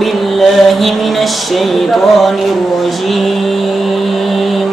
بالله من الشيطان الرجيم.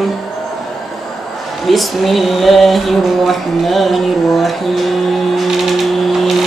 بسم الله الرحمن الرحيم.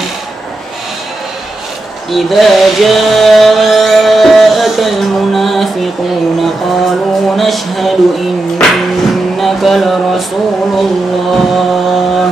إذا جاءك المنافقون قالوا نشهد إنك لرسول الله.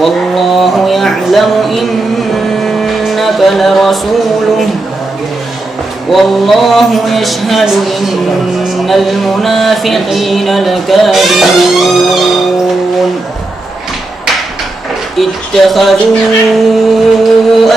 والله يعلم إنك لرسوله. والله يشهد إن المنافقين لكاذبون. اتخذوا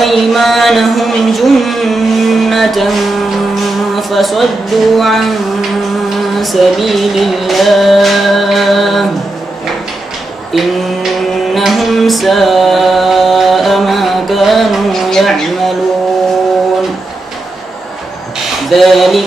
أيمانهم جنة فصدوا عن سبيل الله. إنهم ساء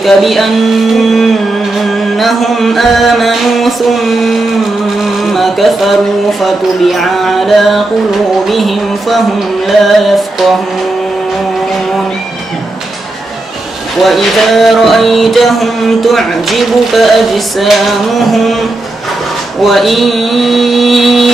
ذلك بأنهم آمنوا ثم كفروا فطبع على قلوبهم فهم لا يفقهون. وإذا رأيتهم تعجبك أجسامهم وإن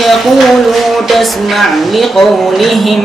يقولوا تسمع لقولهم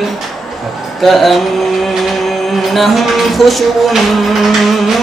كأنهم خشب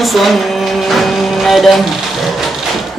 مسندة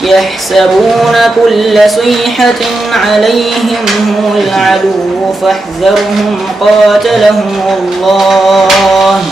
يحسبون كل صيحة عليهم هم العدو فاحذرهم قاتلهم الله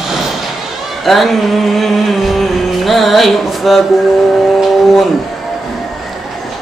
أنا يؤفكون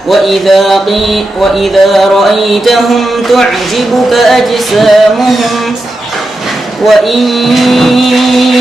وإذا, وإذا رأيتهم تعجبك أجسامهم وإن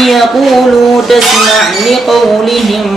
يقولوا تسمع لقولهم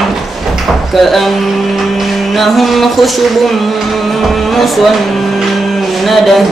كأنهم خشب مسندة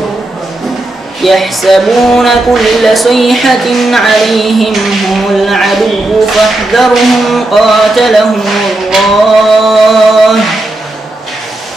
يحسبون كل صيحة عليهم هم العدو فاحذرهم قاتلهم الله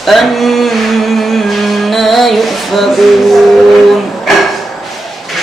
أنا يؤفكون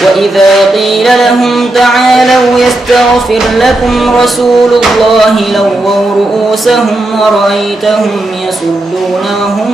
وإذا قيل لهم تعالوا يستغفر لكم رسول الله لووا رؤوسهم ورأيتهم يصدون وهم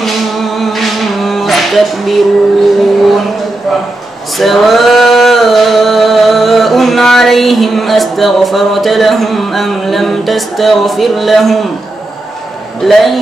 مستكبرون. سواء عليهم أستغفرت لهم أم لم تستغفر لهم لن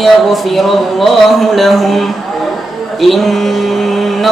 يغفر الله لهم. إن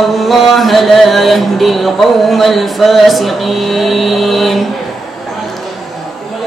الله لا يهدي القوم الفاسقين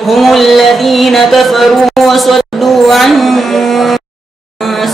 هم الذين كفروا وصدوا عن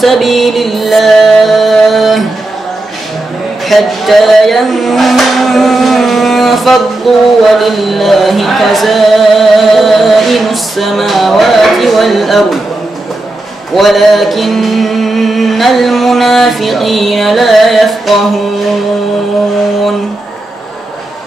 سبيل الله حتى ينفضوا ولله خزائن السماوات والأرض ولكن المنافقين لا يفقهون.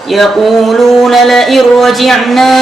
يقولون لئن رجعنا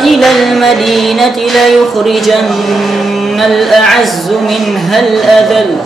إلى المدينة ليخرجن الأعز منها الأذل.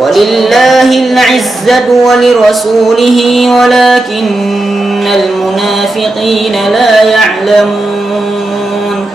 ولله العزة ولرسوله ولكن المنافقين لا يعلمون.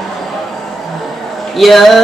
يا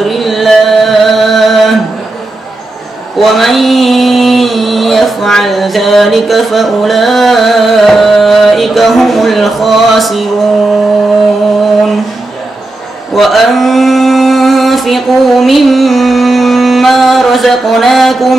ذكر الله. ومن يفعل ذلك فأولئك هم الخاسرون. وأنفقوا مما رزقناكم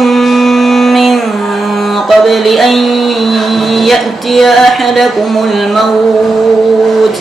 من قبل أن يأتي أحدكم الموت.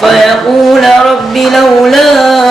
فيقول رب لولا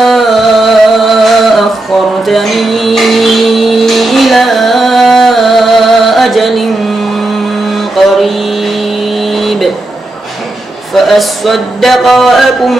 فأصدق وأكن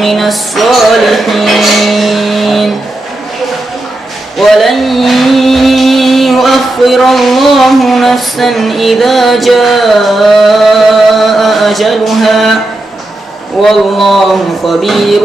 من الصالحين. ولن يؤخر الله نفسا إذا جاء أجلها. والله خبير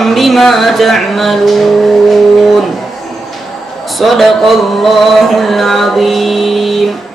بما تعملون. صدق الله العظيم.